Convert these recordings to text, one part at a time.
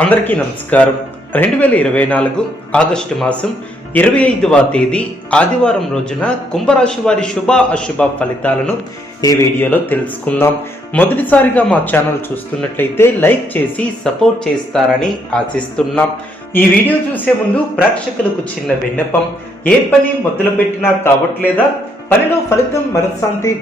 అందరికీ నమస్కారం. రెండు వేల ఇరవై నాలుగు ఆగస్టు మాసం ఇరవై ఐదవ తేదీ ఆదివారం రోజున కుంభరాశి వారి శుభ అశుభ ఫలితాలను ఈ వీడియోలో తెలుసుకుందాం. మొదటిసారిగా మా ఛానల్ చూస్తున్నట్లయితే లైక్ చేసి సపోర్ట్ చేస్తారని ఆశిస్తున్నాం. ఈ వీడియో చూసే ముందు ప్రేక్షకులకు చిన్న విన్నపం. ఏ పని మొదలుపెట్టినా కావట్లేదా? పనిలో ఫలితం మనశ్శాంతి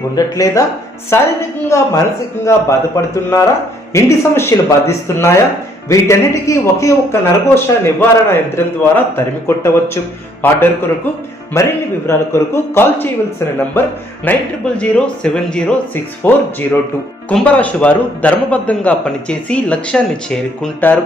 ఉండట్లేదా? శారీరకంగా మానసికంగా బాధపడుతున్నారా? ఇంటి సమస్యలు బాధిస్తున్నాయా? వీటన్నిటికీ ఒకే ఒక్క నరకోశ నివారణ యంత్రం ద్వారా తరిమి కొట్టవచ్చు. ఆర్డర్ కొరకు మరిన్ని వివరాల కొరకు కాల్ చేయవలసిన number nine triple zero seven zero six four zero two. కుంభరాశి వారు ధర్మబద్ధంగా పనిచేసి లక్ష్యాన్ని చేరుకుంటారు.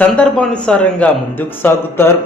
సందర్భానుసారంగా ముందుకు సాగుతారు.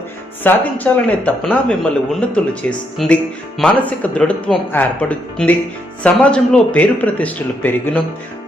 సాధించాలనే తపన మిమ్మల్ని ఉన్నతులు చేస్తుంది. మానసిక దృఢత్వం ఏర్పడుతుంది. సమాజంలో పేరు ప్రతిష్టలు పెరిగిన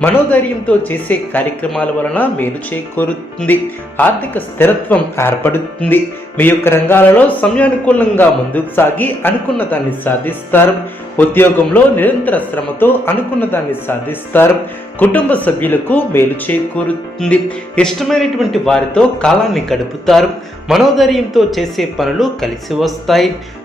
మనోధైర్యంతో చేసే కార్యక్రమాల వలన మేలు చేకూరుతుంది. ఆర్థిక స్థిరత్వం ఏర్పడుతుంది. మీ యొక్క రంగాలలో సమయానుకూలంగా ముందుకు సాగి అనుకున్న దాన్ని సాధిస్తారు. ఉద్యోగంలో నిరంతర శ్రమతో అనుకున్న దాన్ని సాధిస్తారు. కుటుంబ సభ్యులకు మేలు చేకూరుతుంది. ఇష్టమైనటువంటి వారితో కాలాన్ని గడుపుతారు. మనోధైర్యంతో చేసే పనులు కలిసి వస్తాయి.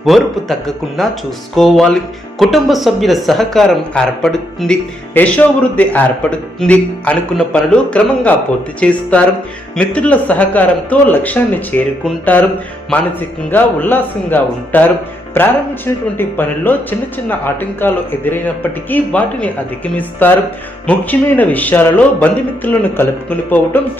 ఓర్పు తగ్గకుండా చూసుకోవాలి. కుటుంబ సభ్యుల సహకారం ఏర్పడుతుంది. యశోవృద్ధి ఏర్పడుతుంది. అనుకున్న పనులు క్రమంగా పూర్తి చేస్తారు. మిత్రుల సహకారంతో లక్ష్యాన్ని చేరుకుంటారు. మానసికంగా ఉల్లాసంగా ఉంటారు. ప్రారంభించినటువంటి పనుల్లో చిన్న చిన్న ఆటంకాలు ఎదురైనప్పటికీ వాటిని అధిగమిస్తారు. ముఖ్యమైన విషయాలలో బంధుమిత్రులను కలుపుకుని పోవటం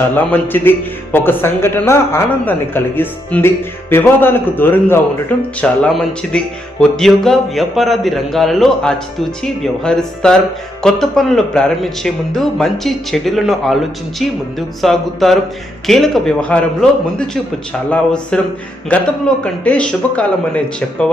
చాలా మంచిది. ఒక సంఘటన ఆనందాన్ని కలిగిస్తుంది. వివాదాలకు దూరంగా ఉండటం చాలా మంచిది. ఉద్యోగ వ్యాపారాది రంగాలలో ఆచితూచి వ్యవహరిస్తారు. కొత్త పనులు ప్రారంభించే ముందు మంచి చెడులను ఆలోచించి ముందుకు సాగుతారు. కీలక వ్యవహారంలో ముందు చూపు చాలా అవసరం. గతంలో కంటే శుభకాలం అనే చెప్పవచ్చు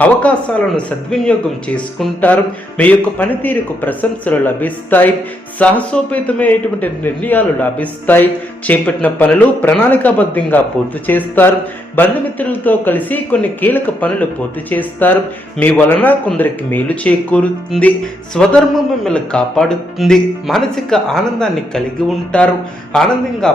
అవకాశాలను సద్వినియోగం చేసుకుంటారు. మీ యొక్క పనితీరుకు ప్రశంసలు లభిస్తాయి. సాహసోపేతమైనటువంటి నిర్ణయాలు లభిస్తాయి. చేపట్టిన పనులు ప్రణాళికాబద్ధంగా పూర్తి చేస్తారు. బంధుమిత్రులతో కలిసి కొన్ని కీలక పనులు పూర్తి చేస్తారు. మీ వలన కొందరికి మేలు చేకూరుతుంది. స్వధర్మం మిమ్మల్ని కాపాడుతుంది. మానసిక ఆనందాన్ని కలిగి ఉంటారు. ఆనందంగా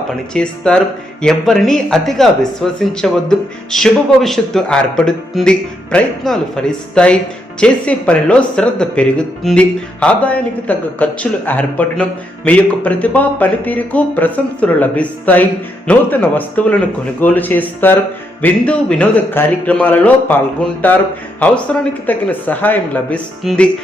పనిచేస్తారు. ఎవ్వరిని అతిగా విశ్వసించవద్దు. శుభ భవిష్యత్తు ఏర్పడుతుంది. ప్రయత్నాలు ఫలిస్తాయి. చేసే పనిలో శ్రద్ధ పెరుగుతుంది. ఆదాయానికి తగ్గ ఖర్చులు ఏర్పడడం మీ యొక్క ప్రతిభ పనితీరుకు ప్రశంసలు లభిస్తాయి. నూతన వస్తువులను కొనుగోలు చేస్తారు. విందు వినోద కార్యక్రమాలలో పాల్గొంటారు. అవసరానికి తగిన సహాయం లభిస్తుంది.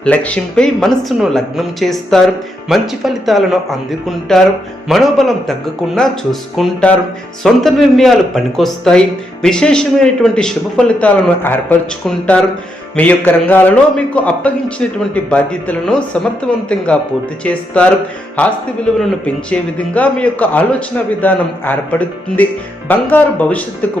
లక్ష్యంపై మనస్సును లగ్నం చేస్తారు. మంచి ఫలితాలను అందుకుంటారు. మనోబలం తగ్గకుండా చూసుకుంటారు. సొంత నిర్ణయాలు పనికొస్తాయి. విశేషమైనటువంటి శుభ ఫలితాలను ఏర్పరచుకుంటారు. మీ యొక్క రంగాలలో మీకు అప్పగించినటువంటి బాధ్యతలను సమర్థవంతంగా పూర్తి చేస్తారు. ఆస్తి విలువలను పెంచే విధంగా మీ యొక్క ఆలోచన విధానం ఏర్పడుతుంది. బంగారు భవిష్యత్తుకు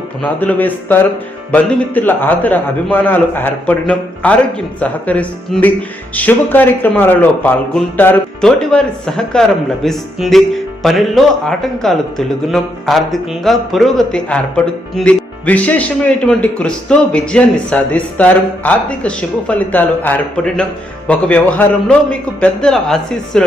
పునాదులు వేస్తారు. బంధుమిత్రుల ఆదర అభిమానాలు ఏర్పడడం ఆరోగ్యం సహకరిస్తుంది. శుభ కార్యక్రమాలలో పాల్గొంటారు. తోటివారి సహకారం లభిస్తుంది. పనుల్లో ఆటంకాలు తొలగునం. ఆర్థికంగా పురోగతి ఏర్పడుతుంది. విశేషమైనటువంటి కృషితో విజయాన్ని సాధిస్తారు. ఆర్థిక శుభ ఫలితాలు ఏర్పడడం ఒక వ్యవహారంలో మీకు పెద్దల ఆశీస్సులు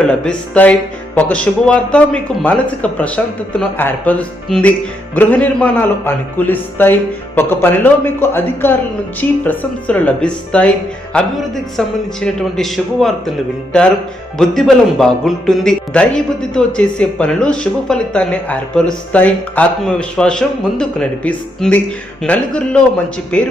లభిస్తాయి. ఒక శుభవార్త మీకు మానసిక ప్రశాంతతను ఏర్పరుస్తుంది. గృహ నిర్మాణాలు అనుకూలిస్తాయి. ఒక పనిలో మీకు అధికారుల నుంచి ప్రశంసలు లభిస్తాయి. అభివృద్ధికి సంబంధించినటువంటి శుభవార్తలు వింటారు. బుద్ధిబలం బాగుంటుంది. దైవ బుద్ధితో చేసే పనులు శుభ ఫలితాన్ని ఏర్పరుస్తాయి. ఆత్మవిశ్వాసం ముందుకు నడిపిస్తుంది. నలుగురిలో మంచి పేరు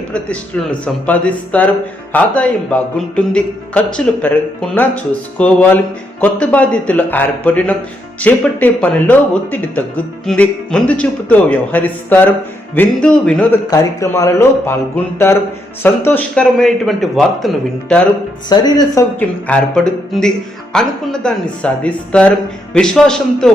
ప్రతిష్టలను సంపాదిస్తారు. ఆదాయం బాగుంటుంది ఖర్చులు పెరగకుండా చూసుకోవాలి. కొత్త బాధ్యతలు ఏర్పడడం చేపట్టే పనిలో ఒత్తిడి తగ్గుతుంది. ముందు చూపుతో వ్యవహరిస్తారు. విందు వినోద కార్యక్రమాలలో పాల్గొంటారు. సంతోషకరమైనటువంటి వార్తను వింటారు. శరీర సౌఖ్యం ఏర్పడుతుంది. అనుకున్న దాన్ని సాధిస్తారు. విశ్వాసంతో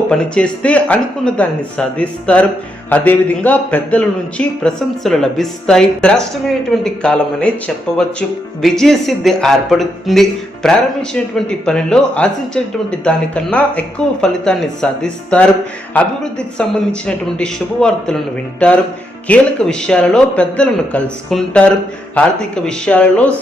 పనిచేస్తే అనుకున్న దాన్ని సాధిస్తారు. అదేవిధంగా పెద్దల నుంచి ప్రశంసలు లభిస్తాయి. శ్రేష్టమైనటువంటి కాలం అనే చెప్పవచ్చు. విజయసిద్ధి ఏర్పడుతుంది. ప్రారంభించినటువంటి పనిలో ఆశించినటువంటి దానికన్నా ఎక్కువ ఫలితాన్ని సాధిస్తారు. అభివృద్ధికి సంబంధించినటువంటి శుభవార్తలను వింటారు. కీలక విషయాలలో పెద్దలను కలుసుకుంటారు. ఆర్థిక విషయాలలో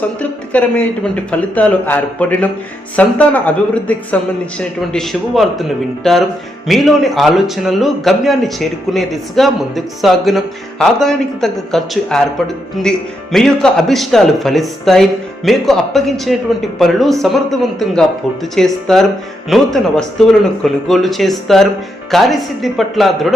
సంతృప్తికరమైనటువంటి ఫలితాలు ఏర్పడడం సంతాన అభివృద్ధికి సంబంధించినటువంటి శుభవార్తను వింటారు. మీలోని ఆలోచనలు గమ్యాన్ని చేరుకునే దిశగా ముందుకు సాగును. ఆదాయానికి తగ్గ ఖర్చు ఏర్పడుతుంది. మీ యొక్క అభిష్టాలు ఫలిస్తాయి. మీకు అప్పగించినటువంటి పనులు సమర్థవంతంగా పూర్తి చేస్తారు. నూతన వస్తువులను కొనుగోలు చేస్తారు. కార్యసిద్ధి పట్ల దృఢ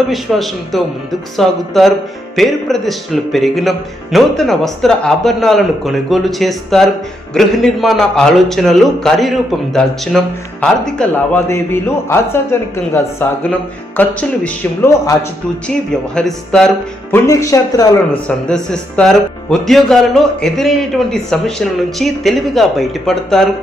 విశ్వాసంతో ముందుకు సాగుతారు. పేరు ప్రతిష్టలు పెరిగిన నూతన వస్త్ర ఆభరణాలను కొనుగోలు చేస్తారు. గృహ నిర్మాణ ఆలోచనలు కార్యరూపం దాల్చడం ఆర్థిక లావాదేవీలు ఆశాజనకంగా సాగడం ఖర్చుల విషయంలో ఆచితూచి వ్యవహరిస్తారు. పుణ్యక్షేత్రాలను సందర్శిస్తారు. ఉద్యోగాలలో ఎదురైనటువంటి సమస్యల నుంచి తెలివిగా బయటపడతారు.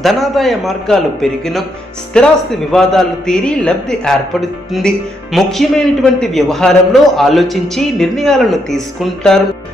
ధనాదాయ మార్గాలు పెరిగిన స్థిరాస్తి వివాదాలు తీరి లబ్ధి ఏర్పడుతుంది. ముఖ్యమైనటువంటి వ్యవహారంలో ఆలోచించి నిర్ణయాలను తీసుకుంటారు.